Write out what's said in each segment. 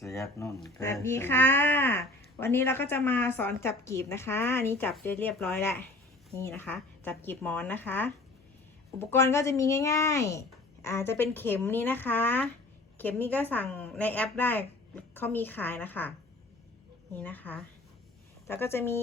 จะยัดนุ่นสวัสดีค่ะ วันนี้เราก็จะมาสอนจับกีบนะคะอันนี้จับได้เรียบร้อยแล้วนี่นะคะ จับกีบหมอนนะคะ อุปกรณ์ก็จะมีง่าย ๆ อาจจะเป็นเข็มนี่นะคะ เข็มนี่ก็สั่งในแอปได้เขามีขายนะคะ นี่นะคะ แล้วก็จะมี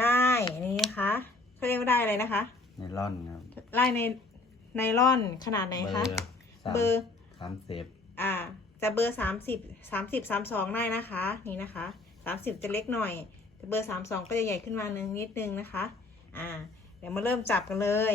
ได้อันนี้นะคะเขาเรียกว่าได้อะไรนะคะไนลอนครับไล่ในไนล่อนขนาดไหนคะเบอร์สามสิบอ่า จะเบอร์สามสิบสามสิบสามสองได้นะคะ นี่นะคะสามสิบจะเล็กหน่อยแต่เบอร์สามสองก็จะใหญ่ขึ้นมาหนึ่งนิดนึงนะคะ อ่า เดี๋ยวมาเริ่มจับกันเลย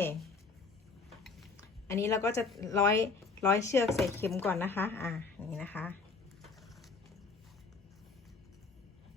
อันนี้เราก็จะร้อยร้อยเชือกใส่เข็มก่อนนะคะ อ่า นี่นะคะ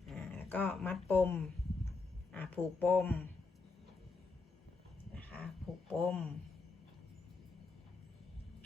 อ่าแล้วก็มัดปม อ่าผูกปม นะคะ ผูกปม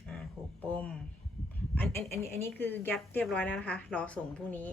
อ่าผูกปม อันอันอันนี้อันนี้คือยัดเรียบร้อยแล้วนะคะ รอส่งพรุ่งนี้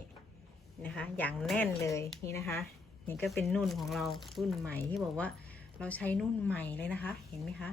นะคะ อย่างแน่นเลยนี่นะคะ นี่ก็เป็นนุ่นของเรารุ่นใหม่ที่บอกว่า เราใช้นุ่นใหม่เลยนะคะ เห็นไหมคะ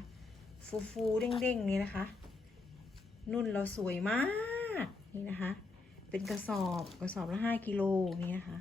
ฟูฟูเด้งเด้งๆนี่นะคะ นุ่นเราสวยมากนี่นะคะ เป็นกระสอบกระสอบละห้ากิโลนี่นะคะ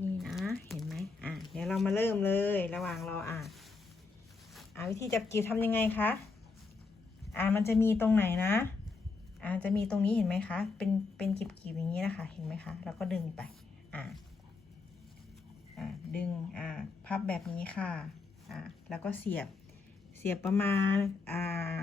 นี่นะเห็นไหมอะเดี๋ยวเรามาเริ่มเลยระหว่างเราอะอะวิธีจับกีบทำยังไงคะอะมันจะมีตรงไหนนะ อ่าจะมีตรงนี้เห็นไหมคะ เป็นเป็นกีบกีบๆอย่างนี้นะคะ เห็นไหมคะ แล้วก็ดึงไป อ่าอ่าดึง อ่า พับแบบนี้ค่ะ อ่า แล้วก็เสียบ เสียบประมาณ อ่า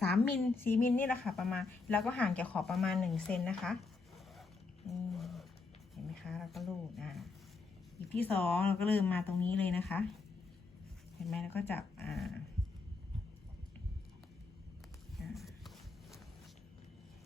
สามมิลสี่มิลนี่แหละค่ะ ประมาณ แล้วก็ห่างจากขอบประมาณหนึ่งเซนนะคะอืเห็นไหมคะ แล้วก็ลูดอ่าอีกที่สองเราก็เริ่มมาตรงนี้เลยนะคะ เห็นไหมแล้วก็จับ อ่า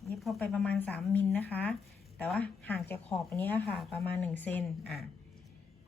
เย็บเข้าไปประมาณ 3มิลนะคะ แต่ว่าห่างจากขอบนี้ค่ะ ประมาณ1เซนอะ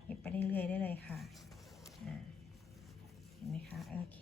เย็บไปเรื่อยๆได้เลยค่ะอะเห็นไหมคะโอเค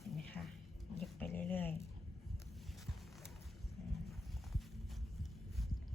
เห็นไหมคะเย็บไปเรื่อยๆ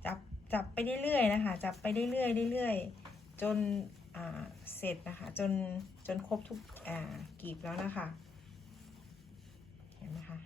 จับจับไปเรื่อยๆนะคะ จับไปเรื่อยๆเรื่อยๆจนเสร็จนะคะ จนจนครบทุกกีบแล้วนะคะ เห็นไหมคะ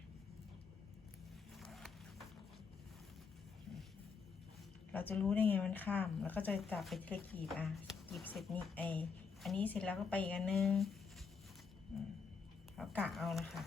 เราจะรู้ได้ไงมันข้าม แล้วก็จะจับไปทีละกีบอะกีบเสร็จนี่ไออันนี้เสร็จแล้วก็ไปอีกอันนึงอืมแล้วกะเอานะคะ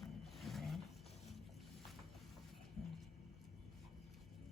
อืมเห็นไหมอืม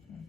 อืม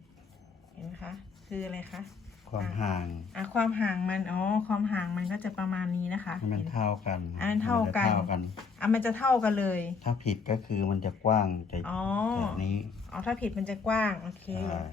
เห็นไหมคะ คืออะไรคะความห่างอะความห่างมัน อ๋อ ความห่างมันก็จะประมาณนี้นะคะให้มันเห็นเท่ากัน อ่าเท่ากัน ให้มัจะเท่ากันอะมันจะเท่ากันเลย ถ้าผิดก็คือมันจะกว้างแต่อ๋อ แบบนี้อ๋อถ้าผิดมันจะกว้าง โอเค ใช่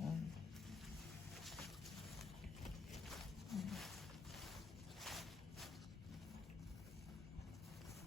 อืม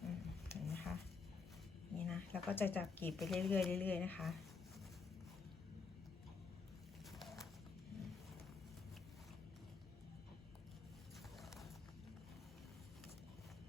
อืมเห็นไหมคะนี่นะ แล้วก็จะจับกรีบไปเรื่อยๆเรื่อยๆนะคะ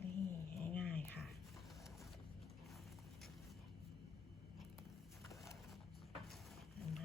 นี่ง่ายๆค่ะ เห็นไหม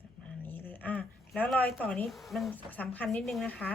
ประมาณนี้เลย อะ แล้วร อยต่อนี้มันสำคัญนิดนึงนะคะ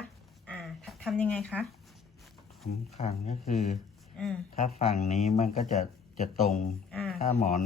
อ่าทำทำยังไงคะสำคัญก็คืออืมถ้าฝั่งนี้มันก็จะจะตรงอ่าถ้าหมอน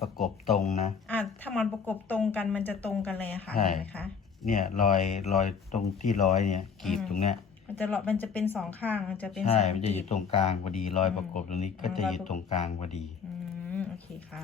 ประกบตรงนะ อ่าถ้ามันประกบตรงกันมันจะตรงกันเลยอะค่ะใช่เห็นไหมคะ เนี่ยรอยรอยตรงที่ร้อยเนี่ยกรีบอืมตรงเนี้ย มันจะเลาะมันจะเป็นสองข้างมันจะเป็นใช่สามมันจะอยู่กตลีบรงกลางพอดี รอยอืมประกบตรงนี้ก็อ่าจะรอยอยู่ประตรงกลางพอดี อืมโอเคค่ะ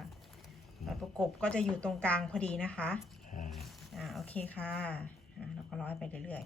รอยประกบก็จะอยู่ตรงกลางพอดีนะคะใช่ อ่าโอเคค่ะอ่าเราก็ร้อยไปเรื่อย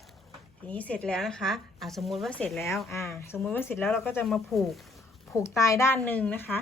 ๆ ทีนี้เสร็จแล้วนะคะอ่าสมมุติว่าเสร็จแล้วอ่าสมมุติว่าเสร็จแล้วเราก็จะมาผูกผูกตายด้านหนึ่งนะคะ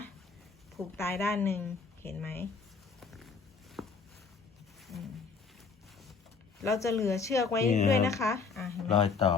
ผูกตายด้านหนึ่งเห็นไหมอืมเราจะเหลือเชือกไว้ด้วยนะคะอ่าเห็นไหมรอยต่อ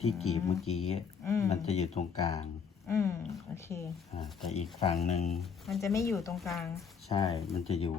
ที่กรีบเมื่อกี้ อืมมันจะอยู่ตรงกลางอืมโอเค อ่าแต่อีกฝั่งหนึ่งมันจะไม่อยู่ตรงกลาง ใช่ มันจะอยู่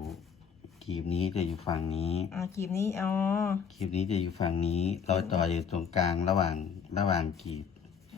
กรีบนี้จะอยู่ฝั่งนี้ อ่ากีบนี้อ๋อกรีบนี้จะอยู่ฝั่งนี้รอยต่ออยู่ตรงกลางระหว่างระหว่างกรีบ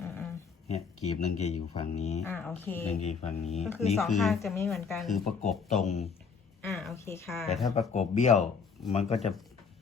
อ่าอ่าเนี่ยกรีบหนึ่งจะอยู่ฝั่งนี้อ่าโอเค หนึ่งจะอยู่ฝั่งนี้ก็คือนี่สองคือข้างจะไม่เหมือนกัน คือประกบตรง อ่าโอเคค่ะ แต่ถ้าประกบเบี้ยวมันก็จะ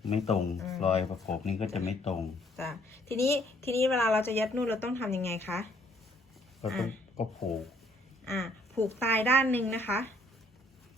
ไม่ตรง อืม รอยประกบนี่ก็จะไม่ตรง จ้ะทีนี้ทีนี้เวลาเราจะยัดนุ่นเราต้องทำยังไงคะ ก็ต้องก็ผูก อ่าผูกตายด้านหนึ่งนะคะ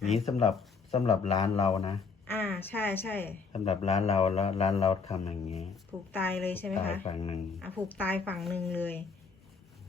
นี้สำหรับ สำหรับร้านเรานะ อ่าใช่ใช่สำหรับร้านเราแล้วร้านเราทำอย่างนี้ผูกตายเลยใช่ไหมตายคะฝั่งหนึ่งอะผูกตายฝั่งหนึ่งเลย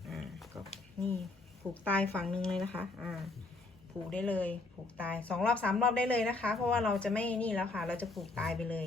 อ่าก็นี่ผูกตายฝั่งหนึ่งเลยนะคะ อ่า ผูกได้เลย ผูกตายสองรอบสามรอบได้เลยนะคะ เพราะว่าเราจะไม่นี่แล้วค่ะ เราจะผูกตายไปเลย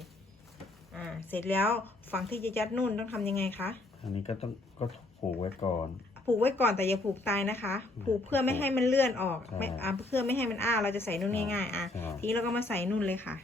อ่า เสร็จแล้วฝั่งที่จะยัดนุ่นต้องทำยังไงคะ อันนี้ก็ต้องก็ผูกไว้ก่อน ผูกไว้ก่อนแต่อย่าผูกตายนะคะ ผูกเพื่อไม่ให้มันเลื่อนออกใช่ไม่อ่าเพื่อไม่ให้มันอ้าเราจะใส่นุ่นง่ายๆอะใช่ ทีนี้เราก็มาใส่นุ่นเลยค่ะ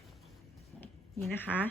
นี่นะคะ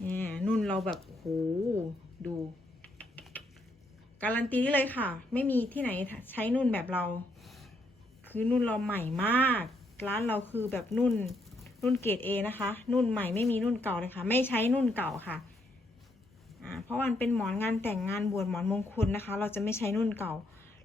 เนี่ยนุ่นเราแบบโหดู การันตีได้เลยค่ะ ไม่มีที่ไหนใช้นุ่นแบบเรา คือนุ่นเราใหม่มาก ร้านเราคือแบบนุ่น นุ่นเกรดเอนะคะ นุ่นใหม่ไม่มีนุ่นเก่าเลยค่ะ ไม่ใช้นุ่นเก่าค่ะอ่า เพราะมันเป็นหมอนงานแต่งงานบวชหมอนมงคลนะคะ เราจะไม่ใช้นุ่นเก่า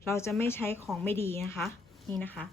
เราจะไม่ใช้ของไม่ดีนะคะ นี่นะคะ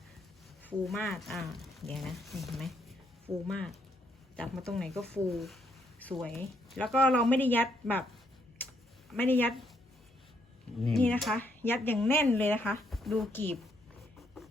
ฟูมากอ่าเดี๋ยวนะนี่เห็นไหมฟูมาก จับมาตรงไหนก็ฟูสวย แล้วก็เราไม่ได้ยัดแบบ ไม่ได้ยัด นี่นี่นะคะ ยัดอย่างแน่นเลยนะคะ ดูกีบ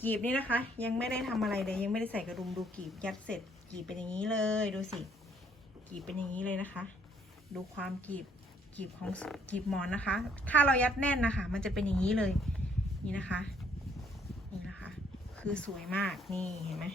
กีบนี่นะคะ ยังไม่ได้ทำอะไรเลยยังไม่ได้ใส่กระดุมดูกีบ ยัดเสร็จกีบเป็นอย่างนี้เลยดูสิกีบเป็นอย่างนี้เลยนะคะ ดูความกีบ กีบของกีบหมอนนะคะ ถ้าเรายัดแน่นนะคะ มันจะเป็นอย่างนี้เลย นี่นะคะ นี่นะคะ คือสวยมาก นี่เห็นไหม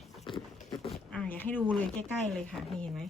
อ่าอยากให้ดูเลยใกล้ๆเลยค่ะ นี่เห็นไหม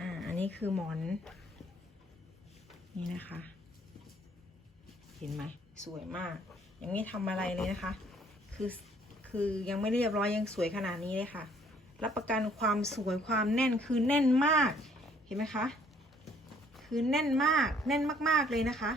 อ่า อันนี้คือหมอน นี่นะคะ เห็นไหม สวยมาก ยังไม่ทำอะไรเลยนะคะ คือ คือยังไม่เรียบร้อยยังสวยขนาดนี้เลยค่ะ รับประกันความสวยความแน่นคือแน่นมาก เห็นไหมคะ คือแน่นมากแน่นมาก ๆ เลยนะคะ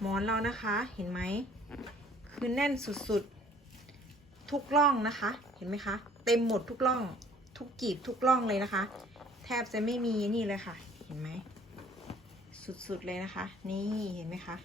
หมอนเรานะคะเห็นไหม คือแน่นสุดๆ ทุกร่องนะคะ เห็นไหมคะ เต็มหมดทุกร่อง ทุกกีบทุกร่องเลยนะคะ แทบจะไม่มีนี่เลยค่ะ เห็นไหม สุดๆเลยนะคะ นี่เห็นไหมคะ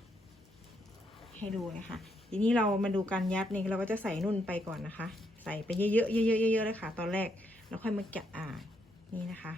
ให้ดูนะคะทีนี้เรามาดูการยัดนี่เราก็จะใส่นุ่นไปก่อนนะคะ ใส่ไปเยอะๆเยอะๆเยอะๆเลยค่ะ ตอนแรกแล้วค่อยมาแกะอ่านี่นะคะ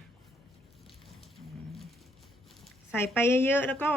ใส่ไปเยอะๆ แล้วก็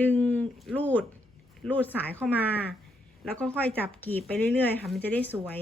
ดึงลูดลูดสายเข้ามา แล้วก็ค่อยจับกีบไปเรื่อยๆ ค่ะ มันจะได้สวย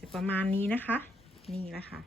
จะประมาณนี้นะคะ นี่แหละค่ะ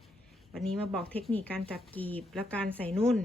วันนี้มาบอกเทคนิคการจับกีบและการใส่นุ่น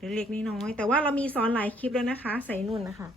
เล็กๆน้อยๆแต่ว่าเรามีสอนหลายคลิปแล้วนะคะ ใส่นุ่นนะคะ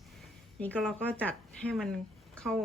นี่ก็เราก็จัดให้มันเข้า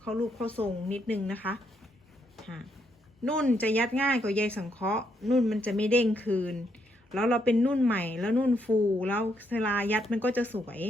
เข้ารูปเข้าทรงนิดนึงนะคะค่ะนุ่นจะยัดง่ายกว่าใยสังเคราะห์ นุ่นมันจะไม่เด้งคืน แล้วเราเป็นนุ่นใหม่แล้วนุ่นฟู แล้วเวลายัดมันก็จะสวย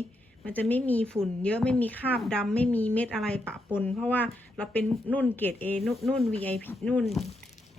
มันจะไม่มีฝุ่น เยอะไม่มีคราบดำไม่มีเม็ดอะไรปะปน เพราะว่าเราเป็นนุ่นเกรด A นุ่นนุ่น VIP นุ่น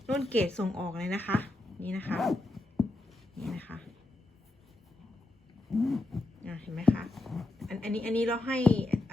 นุ่นเกรดส่งออกเลยนะคะ นี่นะคะ นี่นะคะอะเห็นไหมคะอันอันนี้อันนี้เราให้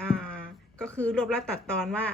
อ่าก็คือรวบแล้วตัดตอนว่า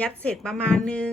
ยัดเสร็จประมาณนึง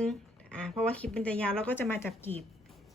อ่าเพราะว่าคลิปมันจะยาวเราก็จะมาจับกีบ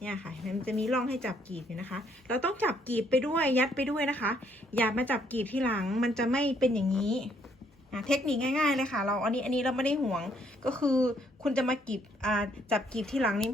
เนี่ยค่ะมันจะมีร่องให้จับกีบอยู่นะคะ เราต้องจับกีบไปด้วยยัดไปด้วยนะคะ อย่ามาจับกีบที่หลังมันจะไม่เป็นอย่างนี้เทคนิคง่ายๆเลยค่ะ เราอันนี้อันนี้เราไม่ได้ห่วงก็คือคุณจะมากีบอ่าจับกีบที่หลังนี่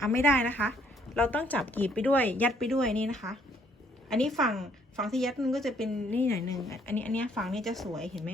อะไม่ได้นะคะ เราต้องจับกีบไปด้วย ยัดไปด้วยนี่นะคะ อันนี้ฝั่งฝั่งที่ยัดมันก็จะเป็นนี่หน่อยหนึ่งอันนี้อันเนี้ยฝั่งนี้จะสวยเห็นไหม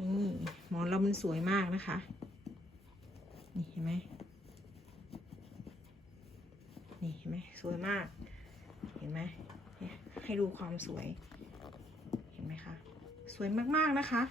นี่หมอนเรามันสวยมากนะคะนี่เห็นไหมนี่เห็นไหมส วยมาก เห็นไหมให้ดูความสวย เห็นไหมคะ สวยมากๆนะคะ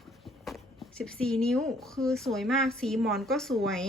สิบสี่นิ้วคือสวยมาก สีหมอนก็สวย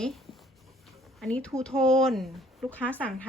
อันนี้ทูโทน ลูกค้าสั่งท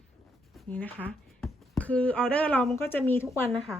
ำนี่นะคะ คือออเดอร์เรามันก็จะมีทุกวันนะคะ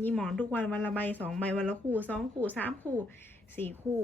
มีหมอนทุกวันวันละใบสองใบวันละคู่สองคู่สามคู่สี่คู่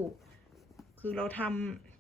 คือเราทำ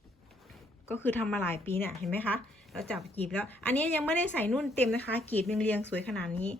ก็คือทำมาหลายปีเนี่ยเห็นไหมคะ เราจับกีบแล้ว อันนี้ยังไม่ได้ใส่นุ่นเต็มนะคะกีบยังเรียงสวยขนาดนี้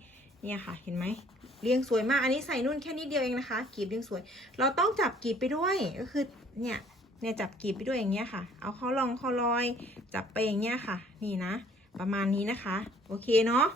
เนี่ยค่ะ เห็นไหมเรียงสวยมาก อันนี้ใส่นุ่นแค่นิดเดียวเองนะคะกีบเรียงสวย เราต้องจับกีบไปด้วย ก็คือ เนี่ย เนี่ยจับกีบไปด้วยอย่างเงี้ยค่ะ เอาเข้าลองเข้าลอย จับไปอย่างเงี้ยค่ะ นี่นะ ประมาณนี้นะคะ โอเคเนาะ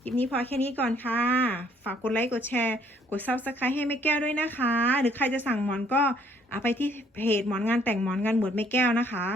คลิปนี้พอแค่นี้ก่อนค่ะ ฝากกดไลค์ กดแชร์ กด subscribe ให้แม่แก้วด้วยนะคะ หรือใครจะสั่งหมอนก็เอาไปที่เพจหมอนงานแต่งหมอนงานหมวดแม่แก้วนะคะ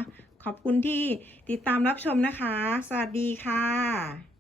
ขอบคุณที่ติดตามรับชมนะคะ สวัสดีค่ะ